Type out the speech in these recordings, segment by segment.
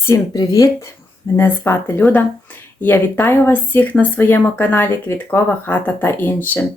Всім привіт! Мене звати Люда. Я вітаю вас всіх на своєму каналі Квіткова хата та інше.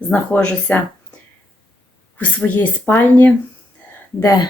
Знаходжуся у своїй спальні, де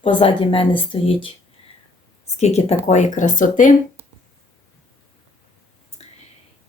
позаді мене стоїть скільки такої красоти.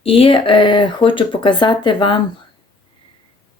І е, хочу показати вам.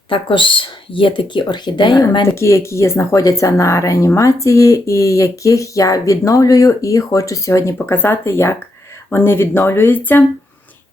Також є такі орхідеї, у мене такі, які є, знаходяться на реанімації, і яких я відновлюю, і хочу сьогодні показати, як вони відновлюються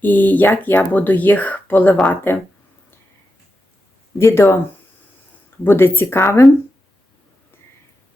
і як я буду їх поливати. Відео буде цікавим.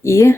І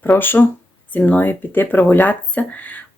прошу зі мною піти прогулятися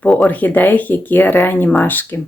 по орхідеях, які реанімашки.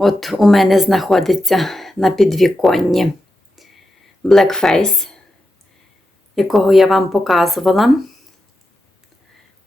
От у мене знаходиться на підвіконні Blackface, якого я вам показувала.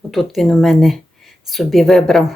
Отут він у мене собі вибрав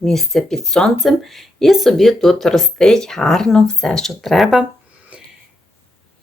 місце під сонцем, і собі тут ростить гарно все, що треба.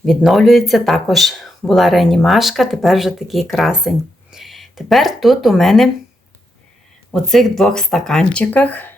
Відновлюється також була реанімашка, тепер вже такий красень. Тепер тут у мене у цих двох стаканчиках.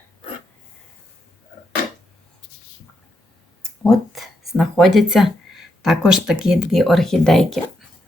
От знаходяться також такі дві орхідейки.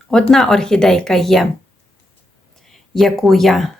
Одна орхідейка є, яку я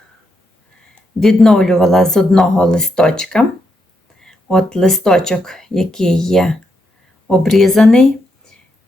відновлювала з одного листочка. От листочок, який є обрізаний,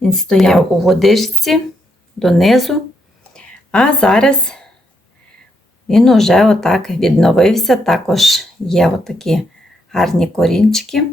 він стояв у водичці донизу. А зараз він уже отак відновився. Також є отакі гарні корінчики.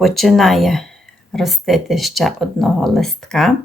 Починає ростити ще одного листка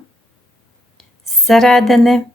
зсередини.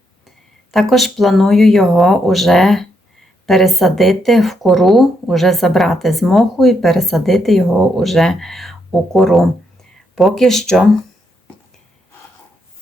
Також планую його уже пересадити в кору, уже забрати з моху і пересадити його уже у кору. Поки що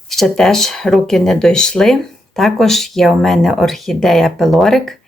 ще теж руки не дійшли. Також є у мене орхідея пелорик.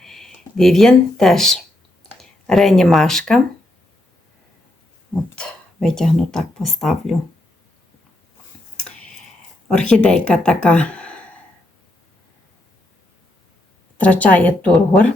Вів'ян теж ренімашка. От витягну так поставлю. Орхідейка така втрачає тургор.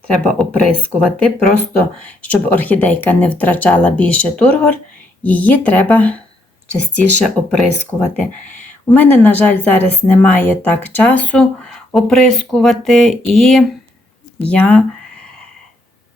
Треба оприскувати. Просто, щоб орхідейка не втрачала більше тургор, її треба частіше оприскувати. У мене, на жаль, зараз немає так часу оприскувати, і я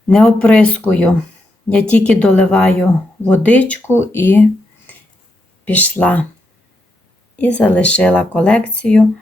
не оприскую. Я тільки доливаю водичку і пішла. І залишила колекцію.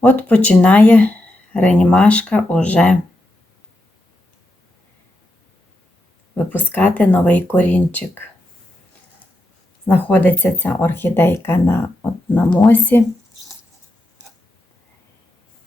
От починає ренімашка уже випускати новий корінчик. Знаходиться ця орхідейка на, от, на мосі.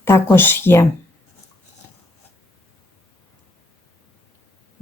Також є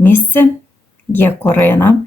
місце є корина,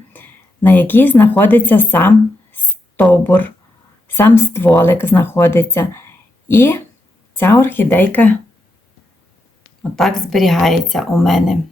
на якій знаходиться сам стовбур, сам стволик знаходиться. І ця орхідейка отак зберігається у мене.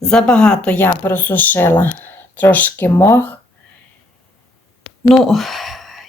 Забагато я просушила трошки мох. Ну,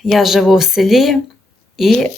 я живу в селі, і,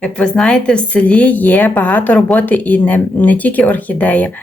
як ви знаєте, в селі є багато роботи і не, не тільки орхідеї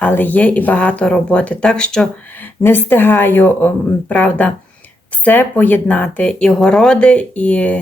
але є і багато роботи. Так що не встигаю, правда, все поєднати. І городи, і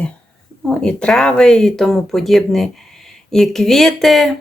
ну, і трави, і тому подібне, і квіти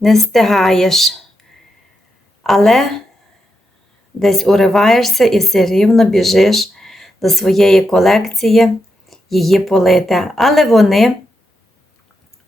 не встигаєш. Але десь уриваєшся і все рівно біжиш до своєї колекції її полити. Але вони,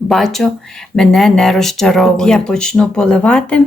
бачу, мене не розчаровують. Я почну поливати.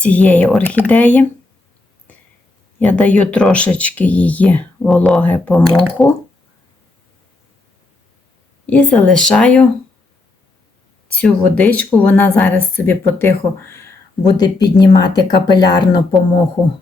Цієї орхідеї. Я даю трошечки її вологе по моху і залишаю цю водичку, вона зараз собі потихо буде піднімати капелярно по моху,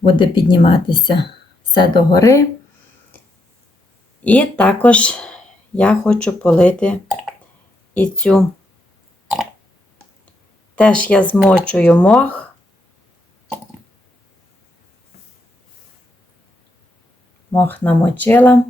буде підніматися все догори. І також я хочу полити і цю. Теж я змочую мох. Мох намочила.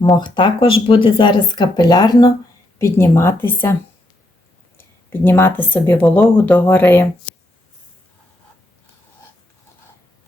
Мох також буде зараз капілярно підніматися, піднімати собі вологу догори.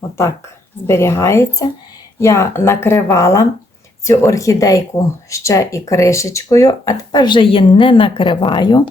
Отак зберігається. Я накривала цю орхідейку ще і кришечкою, а тепер вже її не накриваю.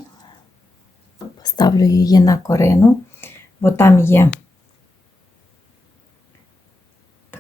Поставлю її на корину, бо там є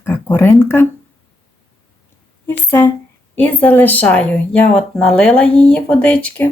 така коринка. І все. І залишаю. Я от налила її водички.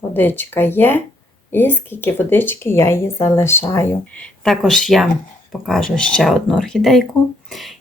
Водичка є, і скільки водички я її залишаю. Також я покажу ще одну орхідейку.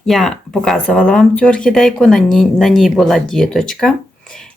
Я показувала вам цю орхідейку, на ній, на ній була діточка.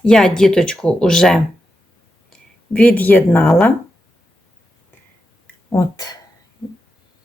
Я діточку вже від'єднала. От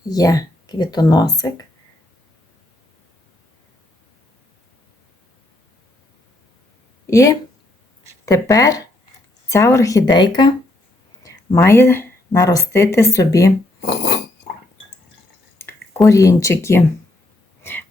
є квітоносик. І тепер ця орхідейка має наростити собі корінчики.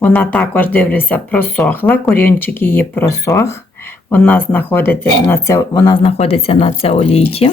Вона також, дивлюся, просохла, корінчик її просох. Вона знаходиться на це, вона знаходиться на цеоліті.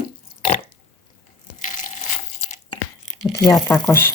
От я також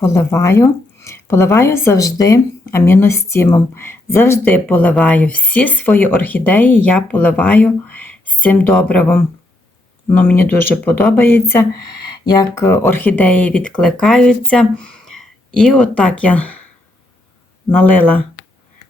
поливаю. Поливаю завжди аміностімом. Завжди поливаю. Всі свої орхідеї я поливаю з цим добривом. Воно мені дуже подобається, як орхідеї відкликаються. І отак я налила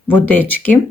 водички.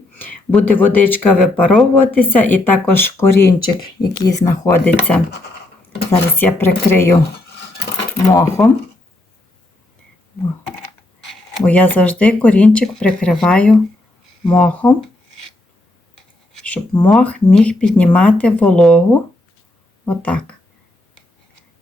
Буде водичка випаровуватися, і також корінчик, який знаходиться. Зараз я прикрию мохом. Бо я завжди корінчик прикриваю мохом, щоб мох міг піднімати вологу отак.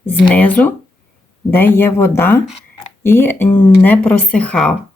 Знизу, де є вода, і не просихав.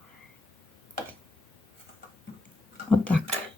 Отак.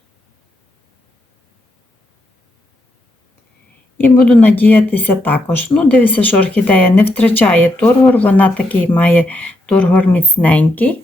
І буду надіятися також. Ну, дивися, що орхідея не втрачає тургор, вона такий має тургор міцненький.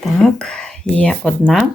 Так, є одна,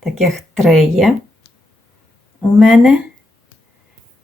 таких три є у мене.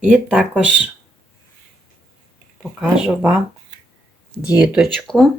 І також покажу вам діточку,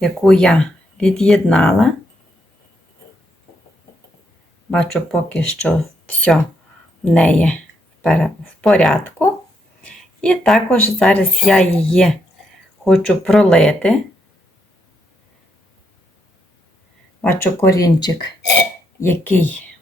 яку я від'єднала. Бачу поки що все в неї в порядку. І також зараз я її хочу пролити. Бачу корінчик, який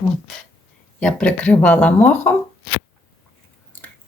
от я прикривала мохом.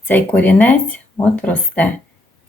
Цей корінець от росте.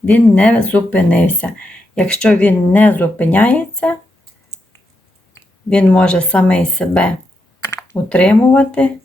Він не зупинився. Якщо він не зупиняється, він може самий себе утримувати.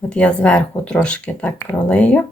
От я зверху трошки так пролию,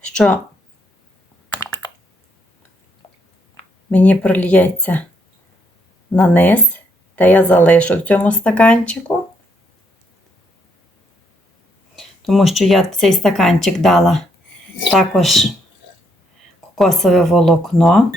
що мені прольється на низ, та я залишу в цьому стаканчику, тому що я цей стаканчик дала також кокосове волокно.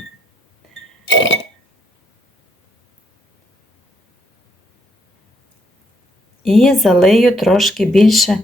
І залию трошки більше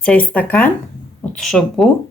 цей стакан, от щоб був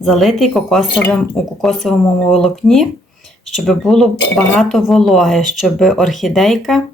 залитий кокосовим, у кокосовому волокні, щоб було багато вологи, щоб орхідейка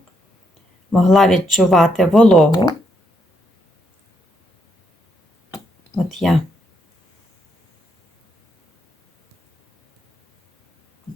могла відчувати вологу. От я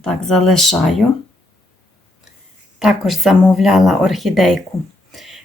так залишаю. Також замовляла орхідейку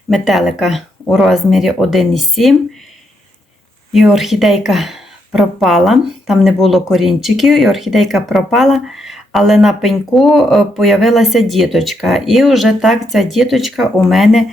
метелика у розмірі 1,7. І орхідейка пропала, там не було корінчиків, і орхідейка пропала, але на пеньку появилася діточка. І вже так ця діточка у мене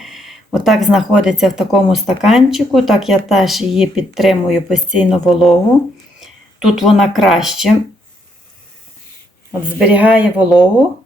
отак знаходиться в такому стаканчику. Так я теж її підтримую постійно вологу. Тут вона краще От Зберігає вологу.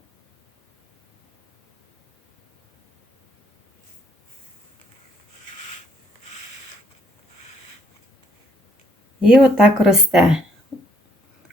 І отак росте.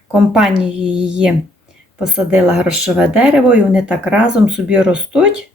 Компанію її посадила грошове дерево, і вони так разом собі ростуть.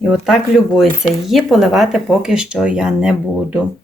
І отак любується. Її поливати поки що я не буду.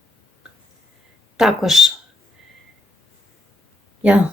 Також я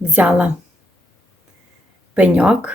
взяла пеньок.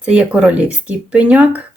Це є королівський пеньок,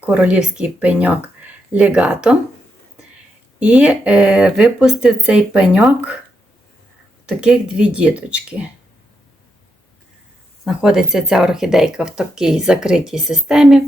королівський, пеньок легато. І е, випустив цей пеньок таких дві діточки. Знаходиться ця орхідейка в такій закритій системі.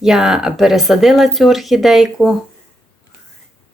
Я пересадила цю орхідейку,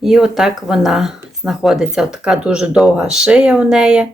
і отак вона знаходиться. От така дуже довга шия у неї.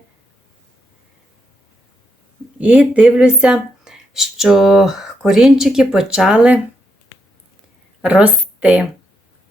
І дивлюся, що корінчики почали рости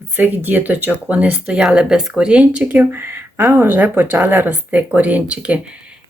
у цих діточок. Вони стояли без корінчиків, а вже почали рости корінчики.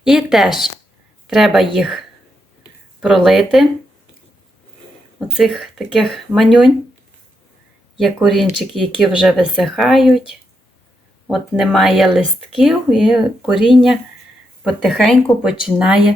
І теж треба їх пролити. Оцих таких манюнь. Є корінчики, які вже висихають. От немає листків, і коріння потихеньку починає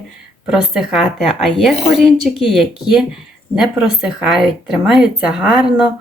просихати. А є корінчики, які не просихають, тримаються гарно.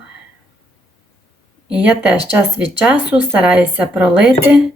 І я теж час від часу стараюся пролити,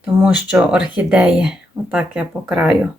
тому що орхідеї, отак я по краю.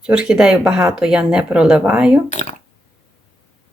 Цю орхідею багато я не проливаю.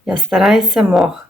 Я стараюся мох.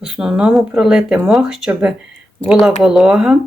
В основному пролити мох, щоб була волога.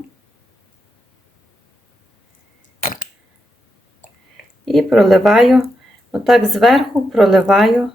І проливаю, отак зверху проливаю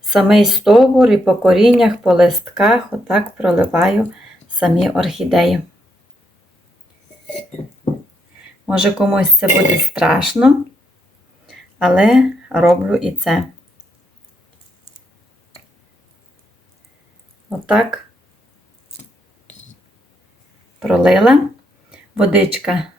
самий стовбур і по коріннях, по листках, отак проливаю самі орхідеї. Може, комусь це буде страшно, але роблю і це. Отак пролила, водичка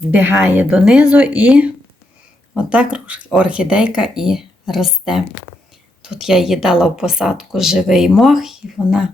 збігає донизу і отак орхідейка і росте. Тут я їй дала в посадку живий мох, і вона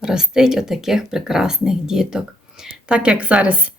ростить отаких прекрасних діток. Так як зараз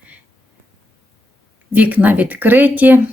вікна відкриті,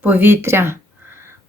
повітря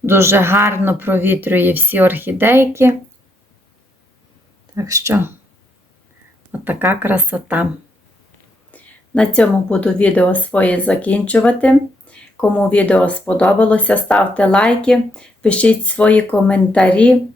дуже гарно провітрює всі орхідейки. Так що, отака красота. На цьому буду відео своє закінчувати. Кому відео сподобалося, ставте лайки, пишіть свої коментарі,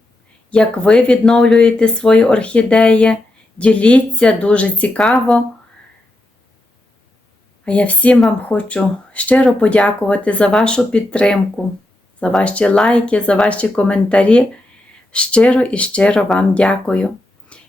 як ви відновлюєте свої орхідеї. Діліться, дуже цікаво. А я всім вам хочу щиро подякувати за вашу підтримку, за ваші лайки, за ваші коментарі. Щиро і щиро вам дякую.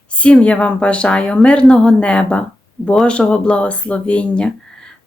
Всім я вам бажаю мирного неба, Божого благословіння,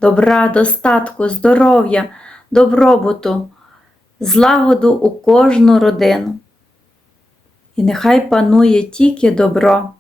добра, достатку, здоров'я, добробуту, злагоду у кожну родину. І нехай панує тільки добро.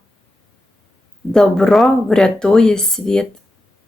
Добро врятує світ.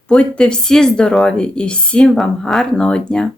Будьте всі здорові і всім вам гарного дня!